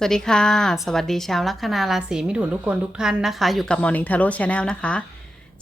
สวัสดีค่ะ สวัสดีชาวลัคนาราศีมิถุนทุกคนทุกท่านนะคะ อยู่กับ Morning Tarot Channel นะคะ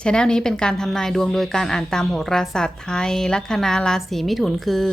ช anel นี้เป็นการทำนายดวงโดยการอ่านตามโหราศาสตร์ไทย ลัคนาราศีมิถุนคือ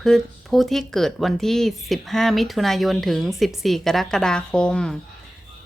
ผู้ผู้ที่เกิดวันที่ 15 มิถุนายนถึง 14 กรกฎาคม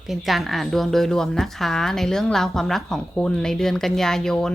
เป็นการอ่านดวงโดยรวมนะคะ ในเรื่องราวความรักของคุณในเดือนกันยายน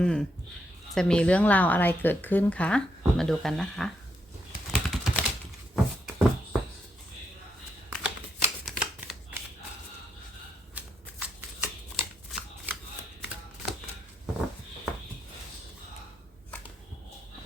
จะมีเรื่องราวอะไรเกิดขึ้นคะ มาดูกันนะคะ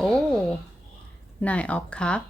โอ้ nine of cup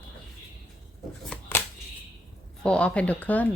four of pentacle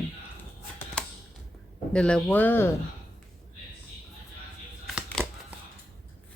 the lover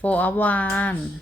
four of wand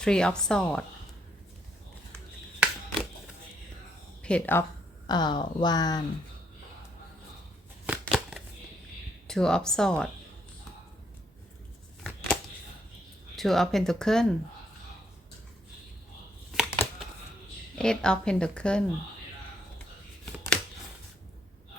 three of sword page of เอ่อ wand two of sword two of pentacle eight of pentacle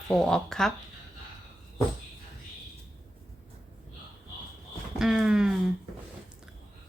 four of cup อืม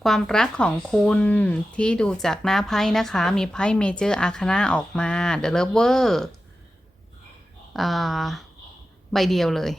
ความรักของคุณที่ดูจากหน้าไพ่นะคะ มีไพ่เมเจอร์อาคานาออกมา The Lover อ่า ใบเดียวเลย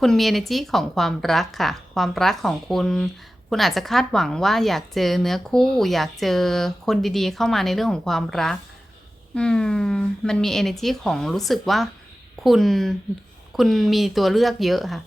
คุณมี energy ของความรักค่ะ ความรักของคุณ คุณอาจจะคาดหวังว่าอยากเจอเนื้อคู่ อยากเจอคนดีๆ เข้ามาในเรื่องของความรัก อืม มันมี energy ของรู้สึกว่า คุณ คุณมีตัวเลือกเยอะค่ะ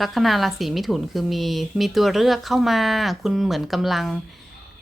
ลัคนาราศีมิถุนคือมี มีตัวเลือกเข้ามา คุณเหมือนกำลัง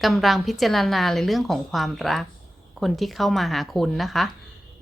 กำลังพิจารณาในเรื่องของความรัก คนที่เข้ามาหาคุณนะคะ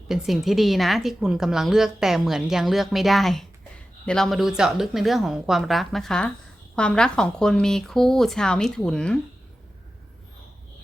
เป็นสิ่งที่ดีนะ ที่คุณกำลังเลือกแต่เหมือนยังเลือกไม่ได้ เดี๋ยวเรามาดูเจาะลึกในเรื่องของความรักนะคะ ความรักของคนมีคู่ชาวมิถุน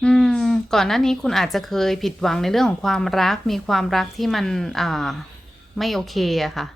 อืม ก่อนหน้านี้คุณอาจจะเคยผิดหวังในเรื่องของความรัก มีความรักที่มันอ่าไม่โอเคอะค่ะ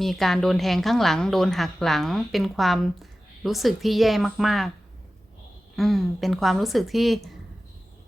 มีการโดนแทงข้างหลัง โดนหักหลัง เป็นความรู้สึกที่แย่มาก ๆ อืม เป็นความรู้สึกที่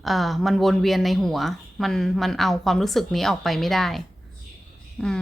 เอ่อ มันวนเวียนในหัว มัน มันเอาความรู้สึกนี้ออกไปไม่ได้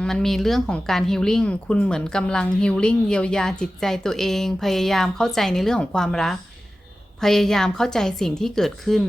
มันมีเรื่องของการฮิลลิ่งคุณเหมือนกำลังฮิลลิ่งเยียวยาจิตใจตัวเอง พยายามเข้าใจในเรื่องของความรัก พยายามเข้าใจสิ่งที่เกิดขึ้น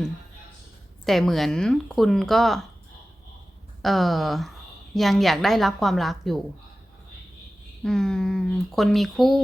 แต่เหมือนคุณก็เออยังอยากได้รับความรักอยู่อืมคนมีคู่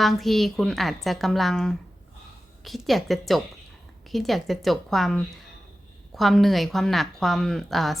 บางทีคุณอาจจะกำลัง คิดอยากจะจบ คิดอยากจะจบความความเหนื่อยความหนักความ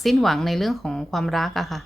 สิ้นหวังในเรื่องของความรักอะค่ะ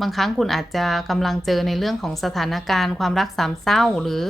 บางครั้งคุณอาจจะกำลังเจอในเรื่องของสถานการณ์ความรักสามเศร้าหรือ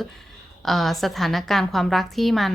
อสถานการณ์ความรักที่มัน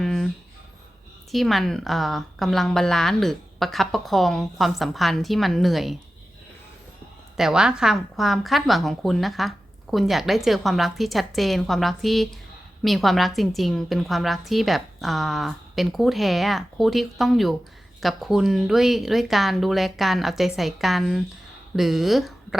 ที่มันเอ่อกำลังบาลานซ์หรือประคับประคองความสัมพันธ์ที่มันเหนื่อย แต่ว่าความความคาดหวังของคุณนะคะ คุณอยากได้เจอความรักที่ชัดเจน ความรักที่มีความรักจริง ๆ เป็นความรักที่แบบเป็นคู่แท้คู่ที่ต้องอยู่กับคุณด้วยด้วยการดูแลกันเอาใจใส่กัน หรือ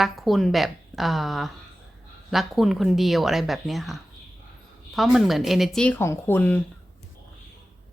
รักคุณแบบอ่ารักคุณคนเดียวอะไรแบบเนี้ยค่ะ เพราะมันเหมือน energy ของคุณ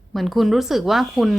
เหมือนคุณรู้สึกว่าคุณ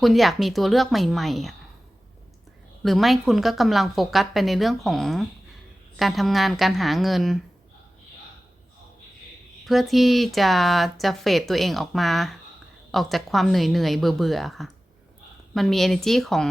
คุณอยากมีตัวเลือกใหม่ๆอะหรือไม่คุณก็กำลังโฟกัสไปในเรื่องของการทำงานการหาเงิน เพื่อที่จะจะเฟดตัวเองออกมา ออกจากความเหนื่อยเหนื่อยเบื่อเบื่อค่ะ มันมี energy ของ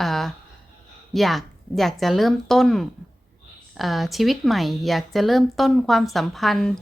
ออยาก อยากจะเริ่มต้นชีวิตใหม่ อยากจะเริ่มต้นความสัมพันธ์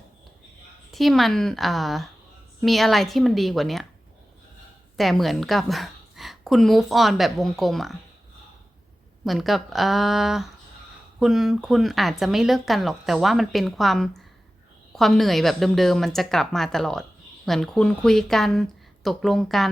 ที่มันมีอะไรที่มันดีกว่านี้แต่เหมือนกับคุณ move on แบบวงกลมอะเหมือนกับคุณคุณอาจจะไม่เลิกกันหรอก แต่ว่ามันเป็นความความเหนื่อยแบบเดิมๆมันจะกลับมาตลอด เหมือนคุณคุยกันตกลงกัน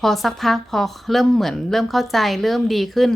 พอสักพักพอเริ่มเหมือนเริ่มเข้าใจเริ่มดีขึ้น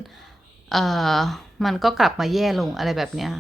เอ่อมันก็กลับมาแย่ลงอะไรแบบเนี้ย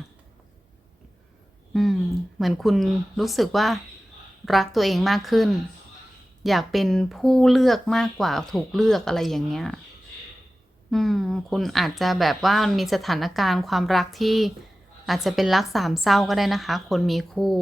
อืม เหมือนคุณรู้สึกว่ารักตัวเองมากขึ้น อยากเป็นผู้เลือกมากกว่าถูกเลือกอะไรอย่างเงี้ย อืม คุณอาจจะแบบว่ามันมีสถานการณ์ความรักที่อาจจะเป็นรักสามเศร้าก็ได้นะคะ คนมีคู่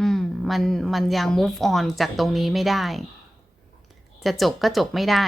อืม มันมันยัง move on จากตรงนี้ไม่ได้ จะจบก็จบไม่ได้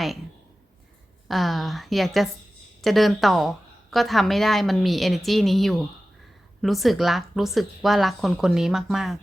เอ่ออยากจะ จะเดินต่อก็ทำไม่ได้มันมี energy นี้อยู่ รู้สึกรัก รู้สึกว่ารักคนคนนี้มาก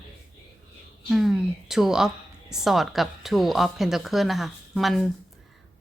ๆ อืม two of swords กับ two of pentacle นะคะ มัน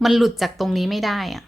มันหลุดจากตรงนี้ไม่ได้อะ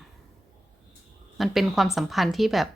มันเป็นความสัมพันธ์ที่แบบ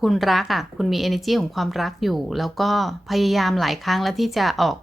คุณรักอะ่ะ คุณมี energy ของความรักอยู่ แล้วก็พยายามหลายครั้งแล้วที่จะออก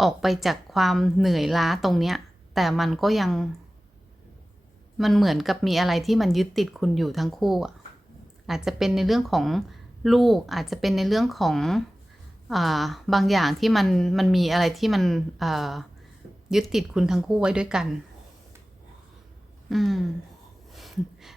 ออกไปจากความเหนื่อยล้าตรงเนี้ย แต่มันก็ยัง มันเหมือนกับมีอะไรที่มันยึดติดคุณอยู่ทั้งคู่อะอาจจะเป็นในเรื่องของลูกอาจจะเป็นในเรื่องของอบางอย่างที่มันมันมีอะไรที่มันยึดติดคุณทั้งคู่ไว้ด้วยกัน อืม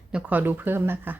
เดี๋ยวขอดูเพิ่มนะคะ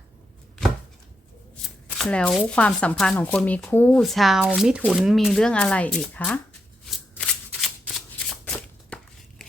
แล้วความสัมพันธ์ของคนมีคู่ชาวมิถุนมีเรื่องอะไรอีกคะ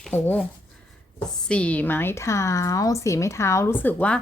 โอ้ สี่ไม้เท้าสี่ไม้เท้ารู้สึกว่า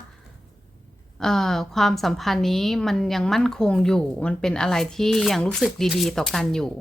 เอ่อความสัมพันธ์นี้มันยังมั่นคงอยู่ มันเป็นอะไรที่ยังรู้สึกดี ๆ ต่อกันอยู่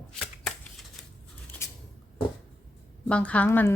บางครั้งมัน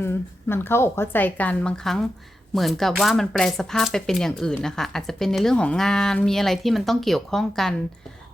มันเข้าอกเข้าใจกันบางครั้งเหมือนกับว่ามันแปลสภาพไปเป็นอย่างอื่นนะคะ อาจจะเป็นในเรื่องของงานมีอะไรที่มันต้องเกี่ยวข้องกัน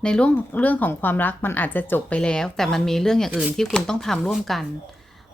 ในเรื่องเรื่องของความรักมันอาจจะจบไปแล้ว แต่มันมีเรื่องอย่างอื่นที่คุณต้องทำร่วมกัน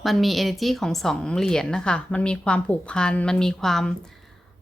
มันมี energy ของสองเหรียญนะคะ มันมีความผูกพัน มันมีความ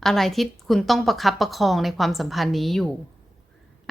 อะไรที่คุณต้องประคับประคองในความสัมพันธ์นี้อยู่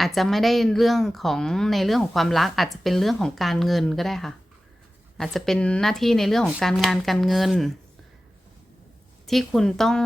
อาจจะไม่ได้เรื่องของในเรื่องของความรัก อาจจะเป็นเรื่องของการเงินก็ได้ค่ะ อาจจะเป็นหน้าที่ในเรื่องของการงานการเงิน ที่คุณต้อง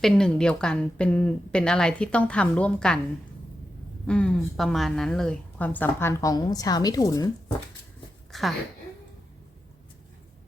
เป็นหนึ่งเดียวกัน เป็นเป็นอะไรที่ต้องทำร่วมกัน อืม ประมาณนั้นเลย ความสัมพันธ์ของชาวมิถุนค่ะ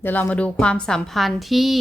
เดี๋ยวเรามาดูความสัมพันธ์ที่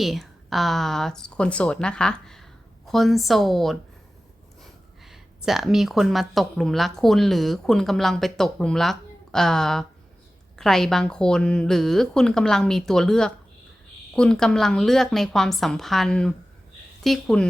คนโสดนะคะ คนโสด จะมีคนมาตกหลุมรักคุณหรือคุณกำลังไปตกหลุมรักใครบางคน หรือคุณกำลังมีตัวเลือก คุณกำลังเลือกในความสัมพันธ์ที่คุณ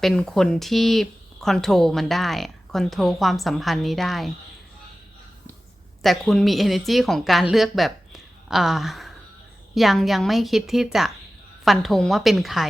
เป็นคนที่คอนโทรลมันได้คอนโทรลความสัมพันธ์นี้ได้ แต่คุณมี energy ของการเลือกแบบ ยังยังไม่คิดที่จะฟันธงว่าเป็นใคร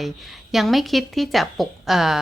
ยังไม่คิดที่จะปกเอ่อ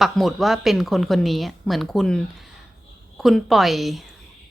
ปักหมุดว่าเป็นคนคนนี้เหมือนคุณ คุณปล่อย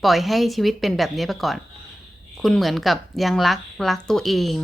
ปล่อยให้ชีวิตเป็นแบบนี้ไปก่อน คุณเหมือนกับยังรักรักตัวเอง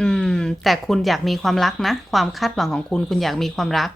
อืม แต่คุณอยากมีความรักนะ ความคาดหวังของคุณ คุณอยากมีความรัก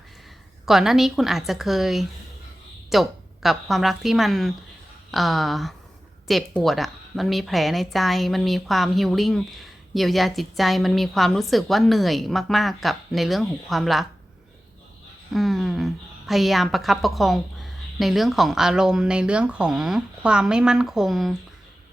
ก่อนหน้านี้คุณอาจจะเคยจบกับความรักที่มัน เอ่อ เจ็บปวดอะ่ะ มันมีแผลในใจ มันมีความฮิลลิ่งเยียวยาจิตใจ มันมีความรู้สึกว่าเหนื่อยมาก ๆกับในเรื่องของความรัก อืม พยายามประคับประคองในเรื่องของอารมณ์ ในเรื่องของความไม่มั่นคง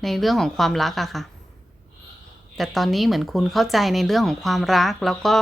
ในเรื่องของความรักอะค่ะ แต่ตอนนี้เหมือนคุณเข้าใจในเรื่องของความรัก แล้วก็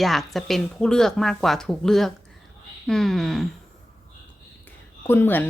อยากจะเป็นผู้เลือกมากกว่าถูกเลือก อืม คุณเหมือน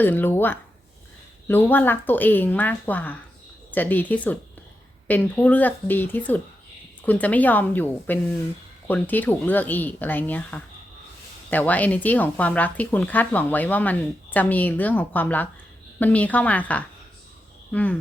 ตื่นรู้อะ รู้ว่ารักตัวเองมากกว่า จะดีที่สุด เป็นผู้เลือกดีที่สุด คุณจะไม่ยอมอยู่เป็นคนที่ถูกเลือกอีกอะไรเงี้ยค่ะ แต่ว่า energy ของความรักที่คุณคาดหวังไว้ว่ามันจะมีเรื่องของความรัก มันมีเข้ามาค่ะ อืม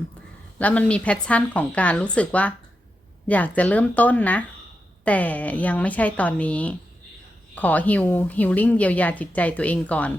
แล้วมันมีแพชชั่นของการรู้สึกว่า อยากจะเริ่มต้นนะ แต่ยังไม่ใช่ตอนนี้ ขอฮิลฮิลลิ่งเยียวยาจิตใจตัวเองก่อน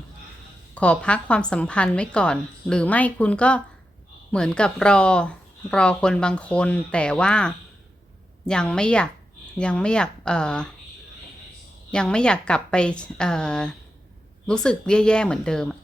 อพักความสัมพันธ์ไว้ก่อน หรือไม่คุณก็เหมือนกับรอ รอคนบางคน แต่ว่ายังไม่อยากยังไม่อยากเอ่อยังไม่อยากกลับไปเอ่อรู้สึกแย่ๆเหมือนเดิมอะ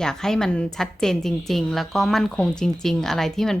อยากให้มันชัดเจนจริง ๆ แล้วก็มั่นคงจริง ๆ อะไรที่มัน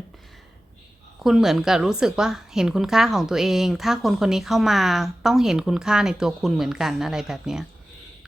คุณเหมือนกับรู้สึกว่าเห็นคุณค่าของตัวเอง ถ้าคนคนนี้เข้ามาต้องเห็นคุณค่าในตัวคุณเหมือนกันอะไรแบบเนี้ย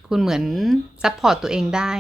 คุณเหมือนซัพพอร์ตตัวเองได้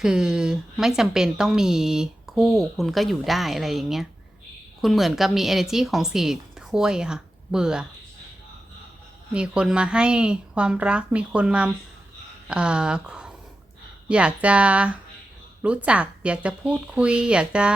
คือไม่จำเป็นต้องมีคู่คุณก็อยู่ได้อะไรอย่างเงี้ย คุณเหมือนกับมี energy ของสี่ถ้วยค่ะ เบื่อ มีคนมาให้ความรัก มีคนมาเอ่ออยากจะรู้จัก อยากจะพูดคุย อยากจะ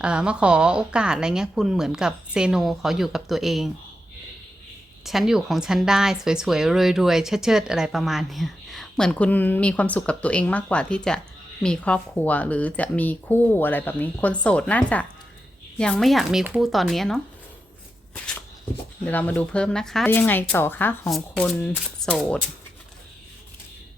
เอ่อมาขอโอกาสอะไรเงี้ย คุณเหมือนกับเซโนขออยู่กับตัวเอง ฉันอยู่ของฉันได้สวยๆรวยๆเชิดๆอะไรประมาณเนี้ยเหมือนคุณมีความสุขกับตัวเองมากกว่าที่จะมีครอบครัวหรือจะมีคู่อะไรแบบนี้ คนโสดน่าจะยังไม่อยากมีคู่ตอนนี้เนาะเดี๋ยวเรามาดูเพิ่มนะคะ ยังไงต่อคะของคนโสด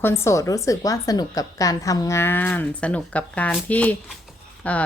คนโสดรู้สึกว่าสนุกกับการทำงาน สนุกกับการที่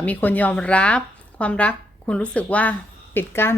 มีคนยอมรับความรักคุณรู้สึกว่าปิดกั้น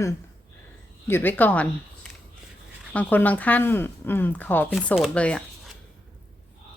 หยุดไว้ก่อน บางคนบางท่านอมขอเป็นโสดเลยอะ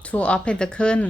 Two of Pentacle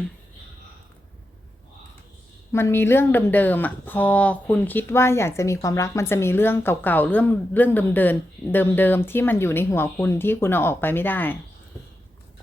มันมีเรื่องเดิมๆอะพอคุณคิดว่าอยากจะมีความรัก มันจะมีเรื่องเก่าๆเรื่องเรื่องเดิมๆเดิมๆที่มันอยู่ในหัวคุณที่คุณเอาออกไปไม่ได้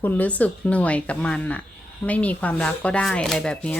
คุณรู้สึกเหนื่อยกับมันอะไม่มีความรักก็ได้อะไรแบบนี้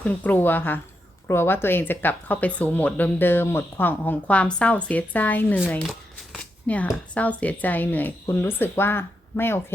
คุณกลัวค่ะ กลัวว่าตัวเองจะกลับเข้าไปสู่โหมดเดิมๆโหมดความของความเศร้าเสียใจเหนื่อย เนี่ยค่ะเศร้าเสียใจเหนื่อย คุณรู้สึกว่าไม่โอเค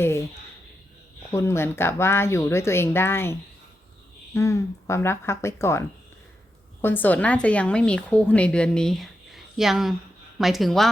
คุณเหมือนกับว่าอยู่ด้วยตัวเองได้ อืม ความรักพักไว้ก่อน คนโสดน่าจะยังไม่มีคู่ในเดือนนี้ ยังหมายถึงว่า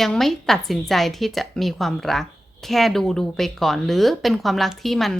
ยังไม่ตัดสินใจที่จะมีความรัก แค่ดูดูไปก่อน หรือเป็นความรักที่มัน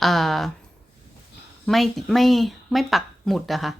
เอ่อ ไม่ไม่ไม่ปักหมุดอะค่ะ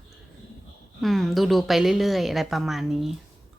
อืม ดูดูไปเรื่อยๆ อะไรประมาณนี้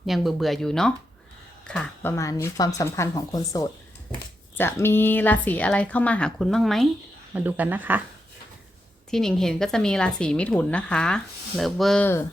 ยังเบื่อเบื่อๆอยู่เนาะค่ะ ประมาณนี้ความสัมพันธ์ของคนโสด จะมีราศีอะไรเข้ามาหาคุณบ้างไหม มาดูกันนะคะ ที่หนิงเห็นก็จะมีราศีมิถุนนะคะเลเวอร์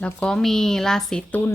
แล้วก็มีราศีตุล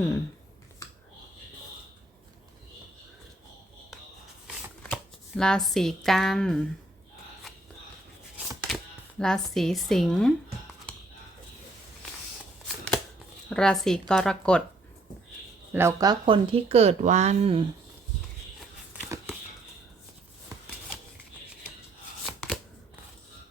ราศีกัน ราศีสิงห์ ราศีกรกฎ แล้วก็คนที่เกิดวัน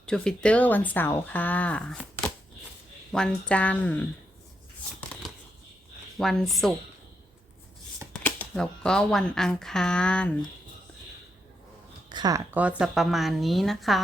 จูปิเตอร์วันเสาร์ค่ะ วันจันทร์ วันศุกร์ แล้วก็วันอังคาร ค่ะ ก็จะประมาณนี้นะคะ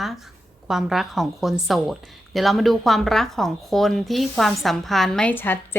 ความรักของคนโสด เดี๋ยวเรามาดูความรักของคนที่ความสัมพันธ์ไม่ชัดเจ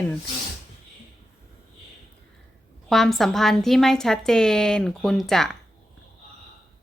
น ความสัมพันธ์ที่ไม่ชัดเจน คุณจะ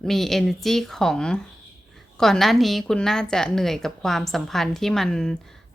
มี energy ของก่อนหน้านี้คุณน่าจะเหนื่อยกับความสัมพันธ์ที่มัน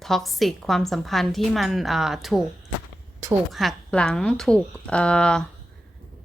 ท็อกซิกความสัมพันธ์ที่มันถูกถูกหักหลังถูก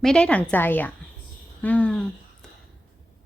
ไม่ได้ดั่งใจอะ่ะ อืม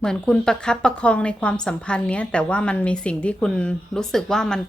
เหมือนคุณประคับประคองในความสัมพันธ์เนี้ย แต่ว่ามันมีสิ่งที่คุณรู้สึกว่ามัน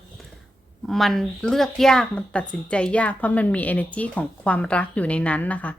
มันเลือกยากมันตัดสินใจยาก เพราะมันมี energy ของความรักอยู่ในนั้นนะคะ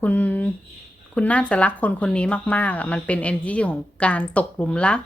คุณคุณน่าจะรักคนคนนี้มากๆอะมันเป็น energy ของการตกหลุมรัก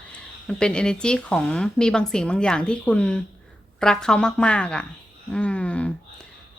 มันเป็น energy ของมีบางสิ่งบางอย่างที่คุณรักเขามาก ๆ อะ อืม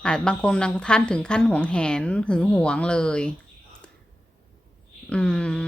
อาจบางคนบางท่านถึงขั้นหวงแหนหึงหวงเลย อืม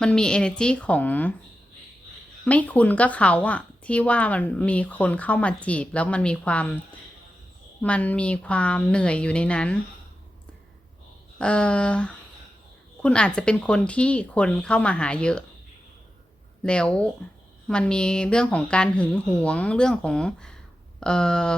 มันมี energy ของ ไม่คุณก็เขาอะที่ว่ามันมีคนเข้ามาจีบ แล้วมันมีความมันมีความเหนื่อยอยู่ในนั้น เออคุณอาจจะเป็นคนที่คนเข้ามาหาเยอะ แล้วมันมีเรื่องของการหึงหวงเรื่องของ เอ่อ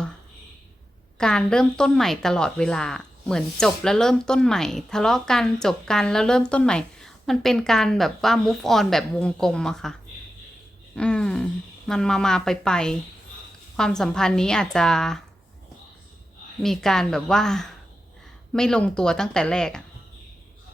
การเริ่มต้นใหม่ตลอดเวลา เหมือนจบแล้วเริ่มต้นใหม่ ทะเลาะกันจบกันแล้วเริ่มต้นใหม่ มันเป็นการแบบว่า move on แบบวงกลมอะค่ะ อืม มันมามาไปไป ความสัมพันธ์นี้อาจจะ มีการแบบว่า ไม่ลงตัวตั้งแต่แรกอะ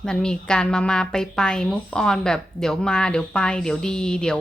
มันมีการมามาไปไป move on แบบเดี๋ยวมา เดี๋ยวไป เดี๋ยวดี เดี๋ยว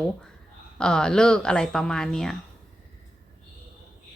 เอ่อ เลิกอะไรประมาณเนี้ย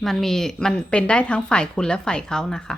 มันมี มันเป็นได้ทั้งฝ่ายคุณและฝ่ายเขานะคะ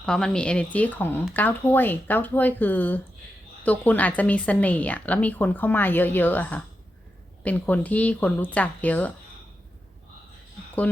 เพราะมันมี energy ของเก้าถ้วยเก้าถ้วยคือ ตัวคุณอาจจะมีเสน่ห์อะแล้วมีคนเข้ามาเยอะๆอะค่ะ เป็นคนที่คนรู้จักเยอะ คุณ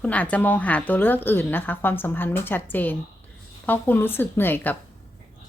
คุณอาจจะมองหาตัวเลือกอื่นนะคะ ความสัมพันธ์ไม่ชัดเจน เพราะคุณรู้สึกเหนื่อยกับ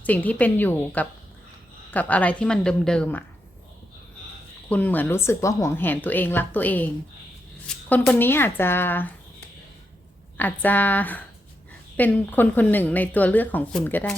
สิ่งที่เป็นอยู่กับกับอะไรที่มันเดิมๆอะคุณเหมือนรู้สึกว่าห่วงแหนตัวเองรักตัวเอง คนคนนี้อาจจะอาจจะเป็นคนคนหนึ่งในตัวเลือกของคุณก็ได้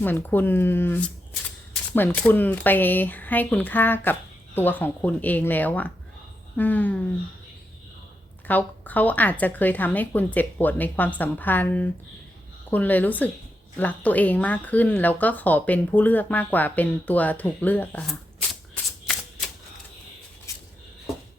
เหมือนคุณ เหมือนคุณไปให้คุณค่ากับตัวของคุณเองแล้วอะ่ะ อืมเขาเขาอาจจะเคยทำให้คุณเจ็บปวดในความสัมพันธ์ คุณเลยรู้สึกรักตัวเองมากขึ้น แล้วก็ขอเป็นผู้เลือกมากกว่าเป็นตัวถูกเลือกอะค่ะ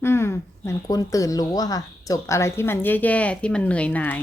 อืมเหมือนคุณตื่นรู้อะค่ะ จบอะไรที่มันแย่ๆ ที่มันเหนื่อยหน่าย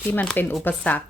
ที่ที่มันเป็นอุปสรรค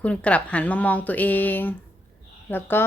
คุณกลับหันมามองตัวเอง แล้วก็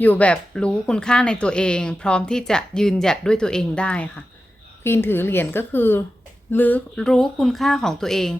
อยู่แบบรู้คุณค่าในตัวเอง พร้อมที่จะยืนหยัดด้วยตัวเองได้ค่ะควีนถือเหรียญก็คือรู้รู้คุณค่าของตัวเอง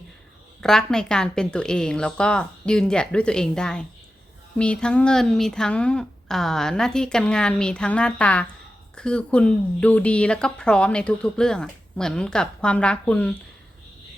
รักในการเป็นตัวเอง แล้วก็ยืนหยัดด้วยตัวเองได้ มีทั้งเงินมีทั้งหน้าที่การงานมีทั้งหน้าตา คือคุณดูดีแล้วก็พร้อมในทุกๆเรื่องอะเหมือนกับความรักคุณ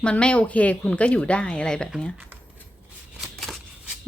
มันไม่โอเค คุณก็อยู่ได้อะไรแบบเนี้ย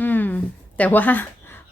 อืม แต่ว่า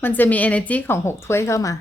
มันจะมี energy ของหกถ้วยเข้ามา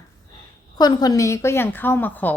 คนคนนี้ก็ยังเข้ามาขอ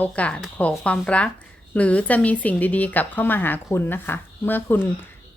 โอกาสขอความรัก หรือจะมีสิ่งดีๆกลับเข้ามาหาคุณนะคะ เมื่อคุณ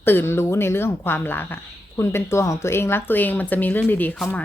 ตื่นรู้ในเรื่องของความรักอะ่ะ คุณเป็นตัวของตัวเองรักตัวเองมันจะมีเรื่องดีๆเข้ามา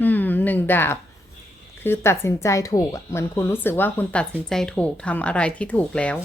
อืมหนึ่งดาบ คือตัดสินใจถูกเหมือนคุณรู้สึกว่าคุณตัดสินใจถูกทำอะไรที่ถูกแล้ว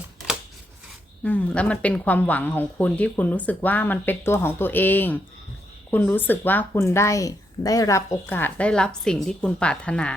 อืมแล้วมันเป็นความหวังของคุณที่คุณรู้สึกว่ามันเป็นตัวของตัวเอง คุณรู้สึกว่าคุณได้ได้รับโอกาสได้รับสิ่งที่คุณปรารถนา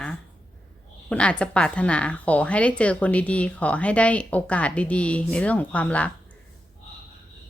คุณอาจจะปรารถนาขอให้ได้เจอคนดีๆ ขอให้ได้โอกาสดีๆ ในเรื่องของความรัก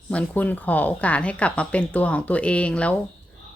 เหมือนคุณขอโอกาสให้กลับมาเป็นตัวของตัวเองแล้ว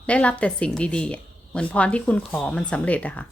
ได้รับแต่สิ่งดีๆ เหมือนพรที่คุณขอมันสำเร็จอะค่ะ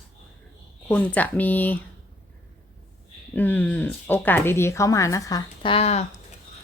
คุณจะมี อืม โอกาสดีๆเข้ามานะคะ ถ้า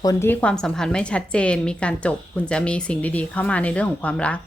คนที่ความสัมพันธ์ไม่ชัดเจน มีการจบคุณจะมีสิ่งดีๆ เข้ามาในเรื่องของความรัก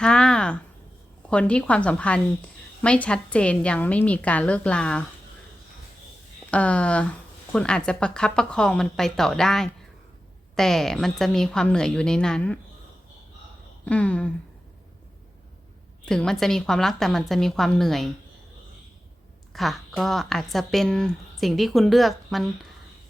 ถ้าคนที่ความสัมพันธ์ไม่ชัดเจนยังไม่มีการเลิกลาเอ่อคุณอาจจะประคับประคองมันไปต่อได้ แต่มันจะมีความเหนื่อยอยู่ในนั้น อืม ถึงมันจะมีความรักแต่มันจะมีความเหนื่อย ค่ะ ก็อาจจะเป็นสิ่งที่คุณเลือกมัน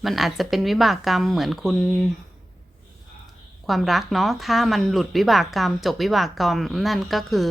มันอาจจะเป็นวิบากกรรมเหมือนคุณ ความรักเนาะถ้ามันหลุดวิบากกรรม จบวิบากกรรมนั่นก็คือ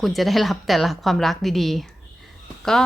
คุณจะได้รับแต่ละความรักดีๆ ก็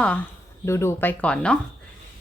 ดูดูๆไปก่อนเนาะ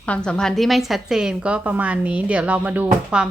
ความสัมพันธ์ที่ไม่ชัดเจนก็ประมาณนี้ เดี๋ยวเรามาดูความ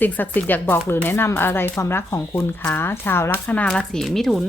สิ่งศักดิ์สิทธิ์อยากบอกหรือแนะนำอะไรความรักของคุณคะชาวลัคนาราศีมิถุน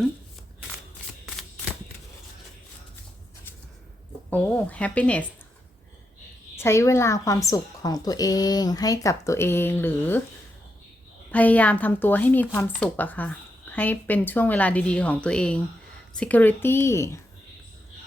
โอ้ happiness ใช้เวลาความสุขของตัวเองให้กับตัวเองหรือ พยายามทำตัวให้มีความสุขอะค่ะ ให้เป็นช่วงเวลาดีๆ ของตัวเอง security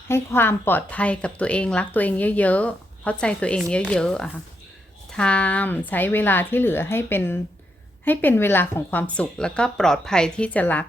ให้ความปลอดภัยกับตัวเองรักตัวเองเยอะๆเข้าใจตัวเองเยอะๆอะค่ะ time ใช้เวลาที่เหลือให้เป็นให้เป็นเวลาของความสุข แล้วก็ปลอดภัยที่จะรัก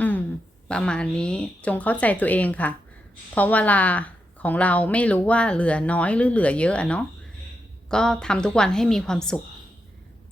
อืม ประมาณนี้จงเข้าใจตัวเองค่ะ เพราะเวลา ของเราไม่รู้ว่าเหลือน้อยหรือเหลือเยอะอะเนาะก็ทำทุกวันให้มีความสุข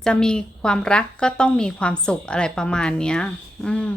จะมีความรักก็ต้องมีความสุขอะไรประมาณเนี้ย อืม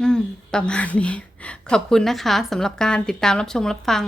อืม ประมาณนี้ ขอบคุณนะคะสำหรับการติดตามรับชมรับฟัง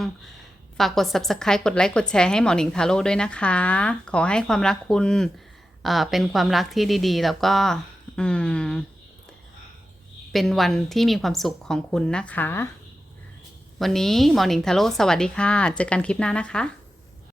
ฝากกด subscribe กดไลค์กดแชร์ให้หมอหนิงทาโร่ด้วยนะคะ ขอให้ความรักคุณเอ่อเป็นความรักที่ดีๆ แล้วก็ อืม เป็นวันที่มีความสุขของคุณนะคะ วันนี้หมอหนิงทาโร่สวัสดีค่ะ เจอกันคลิปหน้านะคะ